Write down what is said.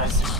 Nice.